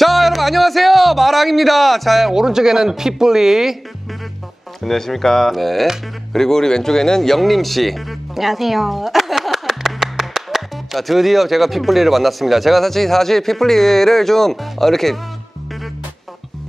자 여러분 안녕하세요 마랑입니다 자 오른쪽에는 핏불리 안녕하십니까. 네 그리고 우리 왼쪽에는 영림씨 안녕하세요. 자 드디어 제가 핏불리를 만났습니다 제가 사실 사실 핏불리를 좀 어, 이렇게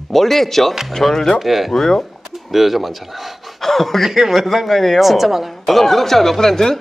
멀리 했죠 저를요? 예. 왜요? 내 여자 많잖아 그게 무슨 상관이에요? 진짜 많아요. 그럼 구독자가 몇 퍼센트?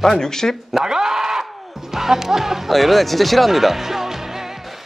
한 60? 나가! 아, 이런 애 진짜 싫어합니다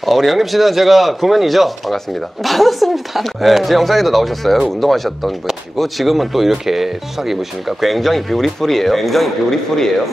어, 우리 영림 씨는 제가 구면이죠 반갑습니다 반갑습니다. 네, 제 영상에도 나오셨어요. 운동하셨던 분이시고 지금은 또 이렇게 수사게 입으시니까 굉장히 beautiful이에요. 굉장히 beautiful이에요.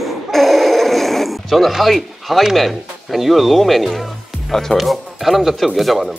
저는 high, high man, and you're low man이에요. 아 저요? 하남자 특 여자 많음.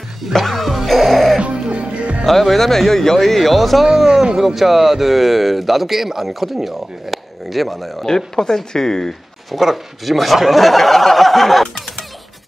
아 왜냐면 여, 여, 이 여성 구독자들 나도 꽤 많거든요. 네, 굉장히 많아요. 1% 손가락 두지 마세요.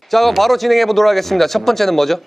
자 그럼 바로 진행해 보도록 하겠습니다. 첫 번째는 뭐죠?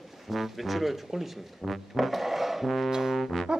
natural 초콜릿입니다.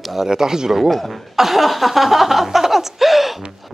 아 내가 따라주라고?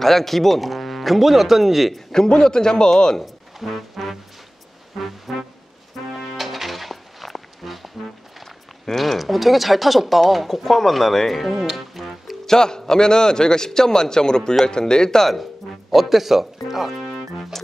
가장 기본 근본이 어떤지 근본이 어떤지 한번 음 어, 되게 잘 타셨다. 코코아 맛 나네. 음. 자 하면은 저희가 10점 만점으로 분류할 텐데 일단 어땠어?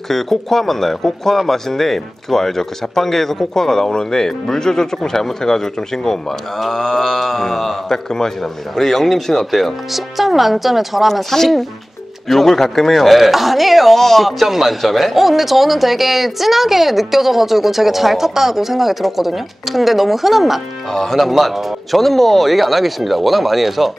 그 코코아 맛 나요. 코코아 맛인데 그거 알죠? 그 자판기에서 코코아가 나오는데 물 조절 조금 잘못해가지고 좀 싱거운 맛. 아딱그 맛이 납니다. 우리 영림 씨는 어때요? 10점 만점에 저라면 3. 욕을 가끔 해요. 네. 아니에요. 10점 만점에 어, 근데 저는 되게 진하게 느껴져가지고 되게 잘 어. 탔다고 생각이 들었거든요. 근데 너무 흔한 맛. 아 흔한 맛 저는 뭐 얘기 안 하겠습니다 워낙 많이 해서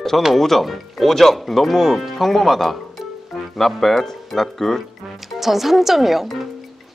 저는 5점. 5점 너무 평범하다. Not bad, not good. 전 3점이요.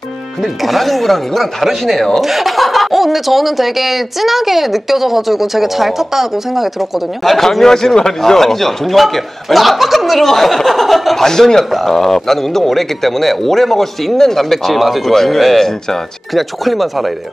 근데 말하는 거랑 이거랑 다르시네요 어, 근데 저는 되게 진하게 느껴져가지고 되게 잘 어. 탔다고 생각이 들었거든요. 강요하시는 거 아니죠? 아, 아니죠 존중할게요 왜냐면 압박감 들어. 반전이었다 아. 나는 운동 오래 했기 때문에 오래 먹을 수 있는 단백질 아, 맛을 그거 좋아해요 중요해, 네. 진짜. 그냥 초콜릿만 살아 이래요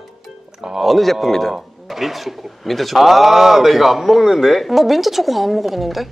어느 제품이든 민트 초코. 민트 초콜릿 아, 나 오케이. 이거 안 먹는데? 나 민트 초코 안 먹어봤는데?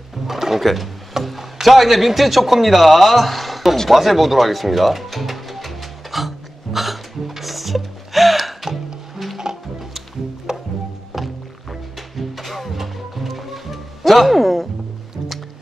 오케이 자 이제 민트 초코입니다 좀 맛을 보도록 하겠습니다 자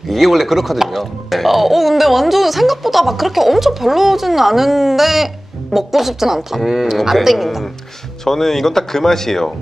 이게 원래 그렇거든요 네. 어, 어, 근데 완전 생각보다 막 그렇게 엄청 별로진 않은데 먹고 싶진 않다. 음, 오케이. 안 땡긴다. 음, 저는 이건 딱 그 맛이에요.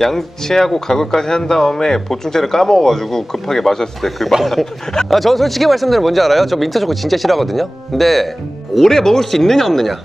양치하고 가글까지 한 다음에 보충제를 까먹어가지고 급하게 마셨을 때 그 맛. 아, 전 솔직히 말씀드리면 뭔지 알아요? 저 민트 초코 진짜 싫어하거든요 근데 오래 먹을 수 있느냐 없느냐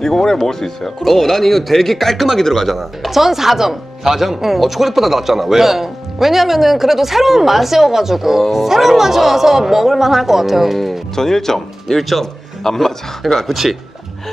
이거 오래 먹을 수 있어요? 어, 난 이거 되게 깔끔하게 들어가잖아 전 4점. 4점? 응. 어, 초콜릿보다 낫잖아 왜요? 네. 왜냐면은 그래도 새로운 맛이어가지고 어, 새로운 새로운 맛이어서 맛. 먹을만 할 것 같아요. 음, 전 1점. 1점 안 맞아. 그러니까 그치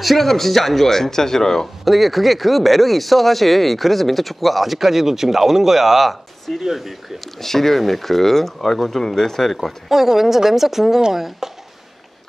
싫어하는 사람 진짜 안 좋아해 진짜 싫어요. 근데 이게 그게 그 매력이 있어 사실 그래서 민트 초코가 아직까지도 지금 나오는 거야 시리얼 밀크요. 시리얼 밀크 아 이건 좀 내 스타일일 것 같아. 어 이거 왠지 냄새 궁금해.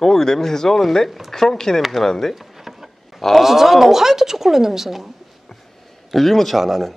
어 이거 냄새 쩌는데? 크런키 냄새 나는데? 아, 진짜? 나 화이트 초콜릿 냄새 나. 율무차 나는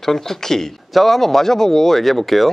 전 쿠키. 자 한번 마셔보고 얘기해 볼게요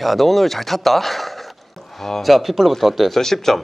야 너 오늘 잘 탔다 아, 자 핏블리부터 어때? 전 10점.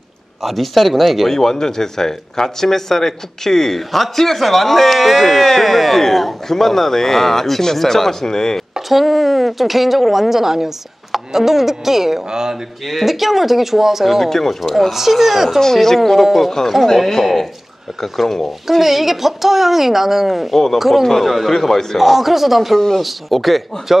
아 네 스타일이구나 이게 어, 이 완전 제 스타일. 그 아침 햇살에 쿠키. 아침 햇살 그치? 그, 그맛 나네. 아, 아침 햇살 진짜 맛. 맛있네. 전 좀 개인적으로 완전 아니었어요. 나 너무 느끼해요. 아 느끼해 느끼한 걸 되게 좋아하세요. 네, 느끼한 거 좋아해요. 어, 치즈 좀 치즈 이런 거. 꾸덕꾸덕한 어. 버터. 약간 그런 거. 근데 이게 버터 향이 나는 어, 나 그런 버터. 맞아, 맞아. 그래서 맛있어요. 아 그래서 난 별로였어. 오케이 자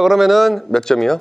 그러면은 몇 점이요?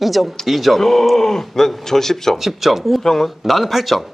2점. 2점 난 전 10점. 10점 형은? 나는 8점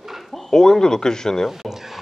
오 형도 높게 주셨네요.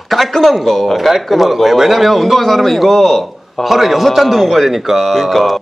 깔끔한 거 아, 깔끔한 이거 거. 왜냐면 운동하는 사람은 이거 하루에 여섯 잔도 먹어야 되니까 그러니까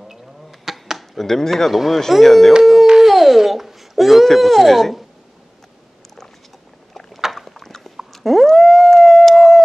냄새가 너무 신기한데요? 오. 이거 어떻게 보충되지?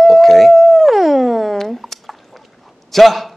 오케이 음. 자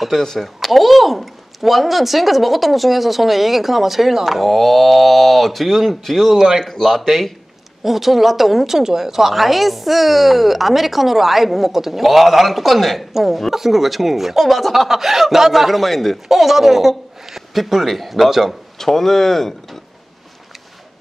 어떠셨어요? 오. 완전 지금까지 먹었던 것 중에서 저는 이게 그나마 제일 나아요. 어, do you do you like latte? 어, 저는 라떼 엄청 좋아해요. 저 아. 이스 아메리카노를 아예 못 먹거든요. 와 나랑 똑같네. 어. 쓴 걸왜 처먹는 거야? 어, 맞아. 나, 맞아. 나 그런 마인드. 어, 나도. 핏불리 몇 아, 점? 저는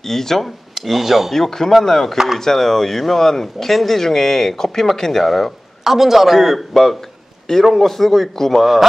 2점? 2점. 이거 그맛 나요. 그 있잖아요. 유명한 캔디 중에 커피 맛 캔디 알아요? 아 뭔지 알아요. 그 막 이런 거 쓰고 있고 막. 아!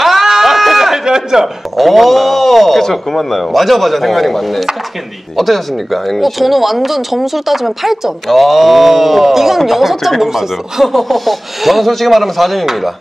알죠 알죠. 나요. 그렇죠 그맛 나요. 맞아 맞아 생각이 어. 맞네. 스카치 캔디. 어떠셨습니까? 앵글 어? 저는 완전 점수를 따지면 8점. 아. 이건 여섯 점 되게. 있어. 저는 솔직히 말하면 4점입니다.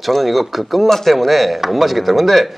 저는 이거 그 끝맛 때문에 못 마시겠더라고요. 근데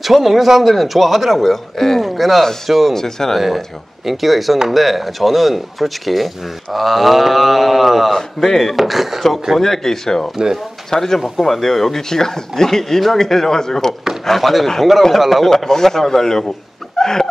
처음 먹는 사람들은 좋아하더라고요. 예, 음. 꽤나 좀제 스타일은 아닌 예, 것 같아요. 인기가 있었는데 저는 솔직히 음. 아, 근데 저 건의할 게 있어요. 네. 자리 좀 바꾸면 안 돼요. 여기 귀가 이- 이명이 되려가지고 아 반대로 번갈아 가면서 하려고? 번갈아가면서 하려고.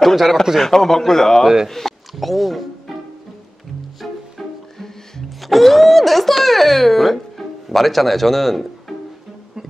그럼 자리 바꾸세요. 한번 바꾸자. 네. 오. 오, 내 스타일. 그래? 말했잖아요. 저는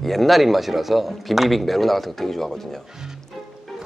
옛날 입맛이라서 비비빅 메로나 같은 거 되게 좋아하거든요.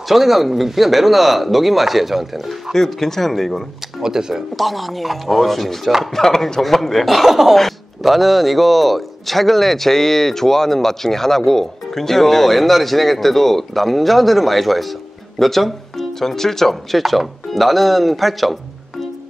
저는 그냥, 그냥 메로나 녹인 맛이에요. 저한테는. 이거 괜찮은데 이거는? 아, 어땠어요? 난 아니에요. 어 아, 진짜. 나랑 정반대야. 나는 이거 최근에 제일 좋아하는 맛 중에 하나고 괜찮은데요, 이거? 옛날에 진행할 때도 남자들은 많이 좋아했어 몇 점? 전 7점. 7점 나는 8점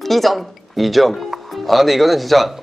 2점. 2점 아 근데 이거는 진짜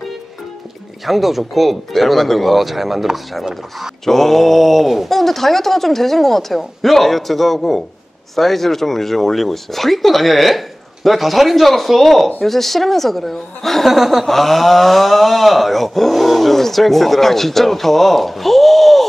향도 좋고 메로나 만든 것 어, 같아요. 잘 만들었어 잘 만들었어 저 어, 근데 다이어트가 좀 되신 것 같아요. 야 다이어트도 하고 사이즈를 좀 요즘 올리고 있어요. 사기꾼 아니야 얘? 나 다 살인 줄 알았어 요새 싫으면서 그래요. 아 야. 좀 strength 와, 들어가고 팔 진짜 있어요. 좋다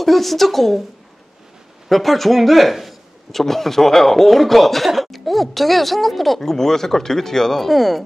이거 진짜 커. 야 팔 좋은데? 저 좋아요. 어 그러니까 오, 되게 생각보다. 이거 뭐야 색깔 되게 특이하다. 응.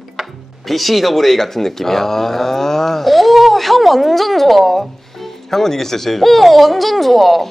BCAA 같은 느낌이야 아 오, 향 완전 좋아. 향은 이게 진짜 제일 좋다. 오, 완전 좋아.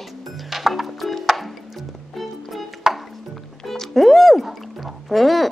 음, 음,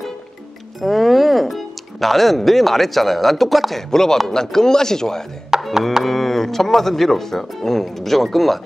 음. 나는 늘 말했잖아요. 난 똑같아. 물어봐도 난 끝맛이 좋아야 돼. 음, 첫 맛은 필요 없어요. 음, 무조건 끝맛.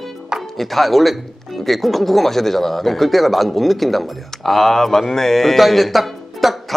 이다 원래 이렇게 쿵쿵쿵 마셔야 되잖아. 그럼 네. 그때가 맛 못 느낀단 말이야. 아 맞네. 딱 이제 딱, 딱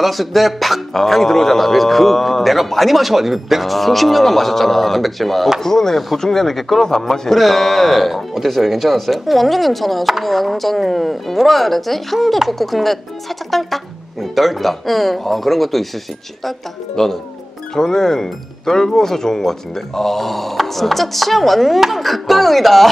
닫았을 때팍 아. 향이 들어오잖아. 그래서 그 내가 많이 마셔가지고 내가 아. 수십 년간 마셨잖아. 단백질만. 어 그러네 보충제는 이렇게 끌어서 안 마시니까. 그래. 어땠어요? 괜찮았어요? 어, 완전 괜찮아요. 저는 완전 뭐라 해야 되지? 향도 좋고 근데 살짝 떨다. 응, 떨다. 응, 아, 그런 것도 있을 수 있지. 떨다. 너는? 저는 떫어서 좋은 것 같은데. 아. 진짜 취향 완전 극강이다.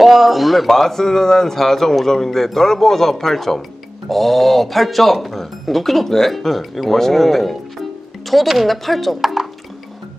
와, 원래 맛은 한 4.5점인데 떫어서 8점. 어, 8점. 네. 높게 높네. 네, 이거 맛있는데. 오. 저도 근데 8점.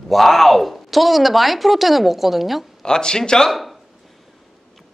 wow. 저도 근데 마이 프로틴을 먹거든요. 아, 진짜?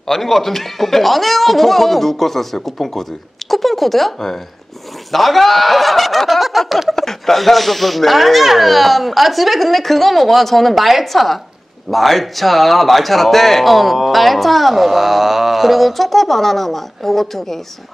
아닌 것 같은데. 아니에요, 쿠폰 코드 뭐요? 누구 거 썼어요? 쿠폰 코드. 쿠폰 코드요? 네. 나가! 딴 사람 썼었네. 아니야. 아 집에 근데 그거 먹어요. 저는 말차. 말차, 말차 라떼. 어. 어, 말차 먹어요. 아. 그리고 초코 바나나 맛. 요거 두 개 있어요.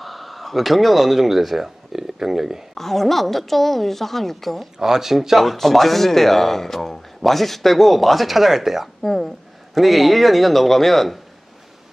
그 경력은 어느 정도 되세요? 이 경력이. 아 얼마 안 됐죠. 이제 한 6개월. 아, 진짜? 어, 아, 진짜 맛있을 했네. 때야. 어. 맛있을 때고 맛을 찾아갈 때야. 응. 근데 이게 1년, 2년 넘어가면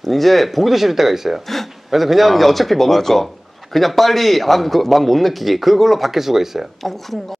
이제 보기도 싫을 때가 있어요. 그래서 그냥 아, 이제 어차피 먹을 맞아. 거. 그냥 빨리 아, 그, 맛못 느끼게. 그걸로 바뀔 수가 있어요. 아 그런가?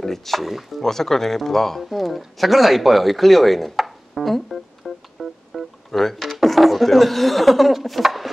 리치. 와 색깔 되게 예쁘다. 응. 색깔은 다 이뻐요. 이 클리어웨이는. 왜? 어때요?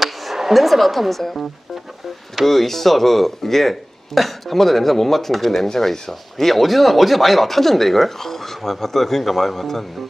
냄새 맡아보세요. 그 있어. 그 이게 한 번도 냄새 못 맡은 그 냄새가 있어. 이게 어디서 어디서 많이 맡았는데 이걸? 많이 봤다. 그러니까 많이 봤다는데.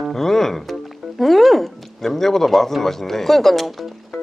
음. 음. 냄새보다 맛은 맛있네. 그러니까요.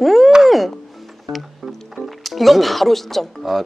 음. 이건 무슨- 바로 시점. 아,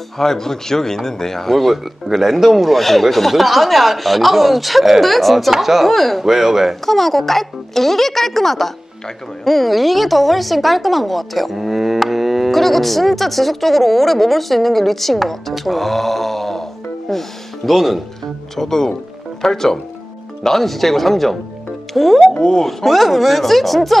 아 무슨 기억이 있는데. 아. 뭐, 뭐, 그 랜덤으로 하시는 거예요, 전부? 아니 아니. 아니죠? 아 최고인데 네. 진짜. 아, 진짜? 네. 왜요, 왜? 깔끔하고 깔 이게 깔끔하다. 깔끔해요. 응 이게 더 훨씬 깔끔한 것 같아요. 음. 그리고 진짜 지속적으로 오래 먹을 수 있는 게 리치인 것 같아요. 저는. 아. 응. 너는? 저도 8점. 나는 진짜 이거 3점. 오. 왜 왜지? 진짜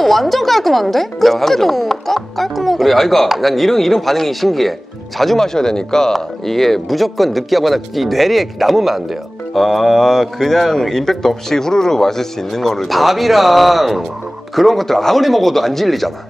완전 깔끔한데? 내가 끝에도 깔, 깔끔하고. 그래, 아니, 그러니까 난 이런 이런 반응이 신기해. 자주 마셔야 되니까 이게 무조건 느끼하거나 이 뇌리에 남으면 안 돼요. 아 그냥 임팩트 없이 후루룩 마실 수 있는 거를. 밥이랑 그런 것들 아무리 먹어도 안 질리잖아.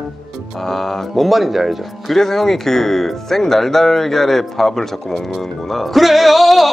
아 뭔 말인지 알죠? 그래서 형이 그 생 날달걀에 밥을 자꾸 먹는구나. 그래요!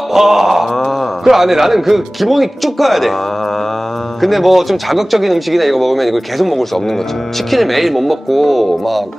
와! 아. 그걸 안 해. 나는 그 기본이 쭉 가야 돼. 아. 근데 뭐 좀 자극적인 음식이나 이거 먹으면 이걸 계속 먹을 수 없는 거죠. 음. 치킨을 매일 못 먹고 막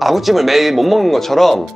아구찜을 매일 못 먹는 것처럼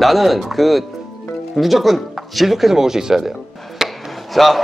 나는 그 무조건 지속해서 먹을 수 있어야 돼요. 자,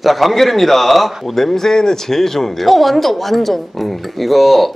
자 감귤입니다. 오, 냄새는 제일 좋은데요? 어 완전 완전. 음, 이거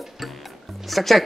싹싹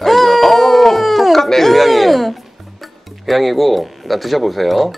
알죠? 어, 똑같아. 네, 그 향이에요. 그 향이고 일단 드셔보세요.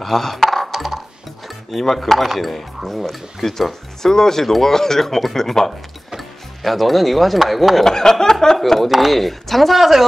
아. 이 맛 그 맛이네. 무슨 맛이야? 그죠. 슬럿이 녹아가지고 먹는 맛. 야 너는 이거 하지 말고 그 어디 장사하세요.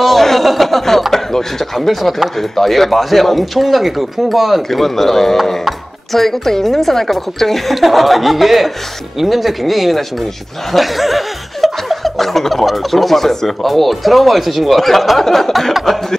너 진짜 감별사 같은 거 해도 되겠다. 얘가 맛에 그만- 엄청나게 그 풍부한 그 그게 맛 있구나. 나네. 저 이것도 입냄새 날까봐 걱정이에요. 아 이게 입냄새 굉장히 예민하신 분이시구나. 그런가 봐요. 처음 수 알았어요. 아, 뭐 트라우마 있으신 것 같아요.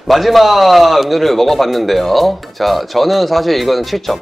마지막 음료를 먹어봤는데요. 자 저는 사실 이거는 7점.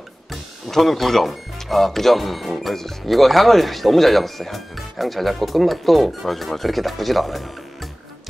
저는 9점. 아 9점. 음. 맛있었어. 이거 향을 너무 잘 잡았어요. 향. 향 잘 잡고 끝맛도 맞아, 맞아. 그렇게 나쁘지도 않아요.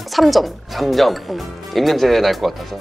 3점. 3점. 입냄새 날 것 같아서.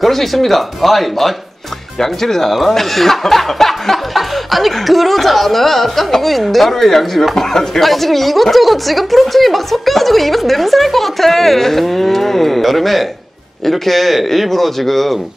그럴 수 있습니다. 아이 맛. 양치를 잘 안 하시는 아니 그러지 않아요? 약간 이거 내 하루에 양치 몇 번 하세요? 아니 지금 이것저것 지금 프로틴이 막 섞여가지고 입에서 냄새 날 것 같아. 음, 여름에 이렇게 일부러 지금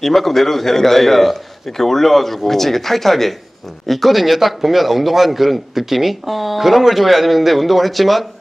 이만큼 내려도 되는데 그러니까, 그러니까. 이렇게 올려가지고 그치 이게 타이트하게 있거든요. 딱 보면 운동한 그런 느낌이 어. 그런 걸 좋아해 아니면 근데 운동을 했지만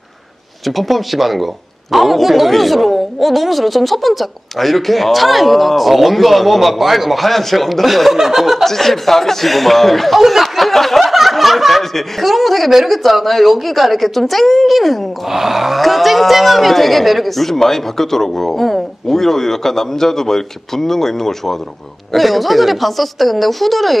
좀 펌펌심 하는 거. 아 요거 그거 너무. 싫어. 어 너무 싫어. 전 첫 번째 거. 아 이렇게. 아, 차라리 이거 낫지. 아, 언더아머 막 빨간 막 하얀색 언더아머 같은 거 있고 찌찌 다비치고 막 아 근데 그, 그런 거 되게 매력 있지 않아요? 여기가 이렇게 좀 쨍기는 거. 그 쨍쨍함이 네. 되게 매력 있어. 요즘 많이 바뀌었더라고요. 응. 오히려 약간 남자도 막 이렇게 붙는 거 입는 걸 좋아하더라고요. 근데. 여자들이 봤었을 때 근데 후드를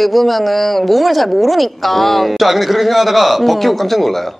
입으면은 몸을 잘 모르니까 음. 자 근데 그렇게 생각하다가 벗기고 깜짝 놀라요.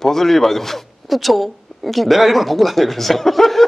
벗을 일이 많이 그쵸. 이게 내가 일부러 벗고 다녀 그래서.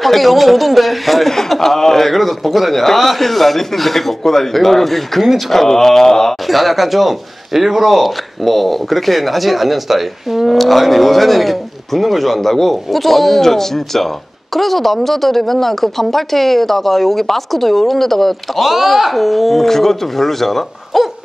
밖에 영하 5도인데 아, 네 그래도 벗고 다녀. 아 팬티도 다니는데 먹고 다닌다. 긁는 척하고. 아. 나는 약간 좀 일부러 뭐 그렇게는 하지 않는 스타일. 아 근데 요새는 이렇게 붙는 걸 좋아한다고. 그죠. 완전 진짜. 그래서 남자들이 맨날 그 반팔티에다가 여기 마스크도 요런 데다가 딱 아! 걸어놓고 음, 그건 좀 별로지 않아? 어?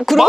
그래?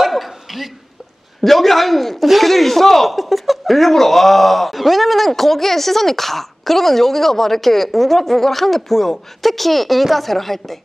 여기 한 개들이 있어. 일부러 와. 왜냐면은 거기에 시선이 가 그러면 여기가 막 이렇게 울그락불그락한 게 보여 특히 이 자세를 할때이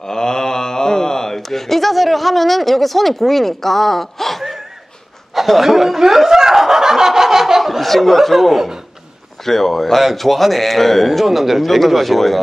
아, 이제 자세를 하면은 여기 선이 보이니까 이 친구가 좀 그래요. 예. 아 좋아하네. 네. 몸 좋은 남자를 몸 되게 좋아하시는구나.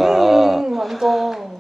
완전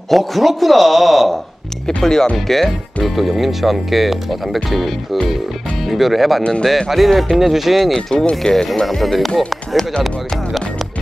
어 그렇구나. 핏블리와 함께 그리고 또 영림 씨와 함께 어, 단백질 그 리뷰를 해봤는데 자리를 빛내주신 이 두 분께 정말 감사드리고 여기까지 하도록 하겠습니다.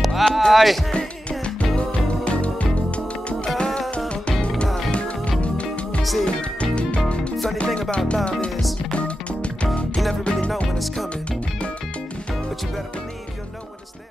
bye. See, funny thing about love is you never really know when it's coming, but you better believe you'll know when it's there.